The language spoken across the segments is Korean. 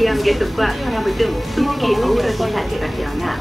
기암계속과 화나무 등 20개 어우러진 사태가 태어나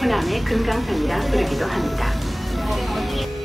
호남의 금강산이라 부르기도 합니다.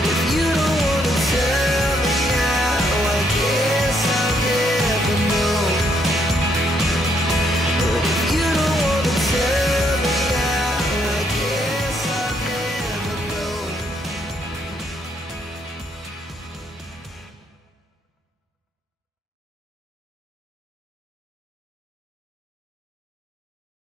But if you don't